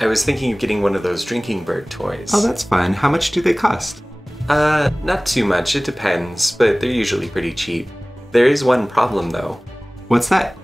I was thinking of getting one of those drinking bird toys. Oh, that's fun. How much do they cost? Uh, not too much, it depends, but they're usually pretty cheap. There is one problem though. What's that?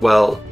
Well,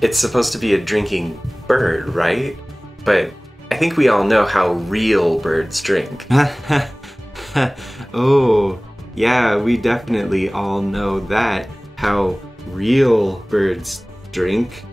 it's supposed to be a drinking bird, right? But I think we all know how real birds drink. oh, yeah, we definitely all know that. How real birds drink.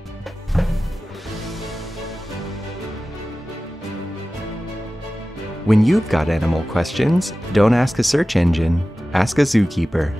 When you've got animal questions, don't ask a search engine, ask a zookeeper.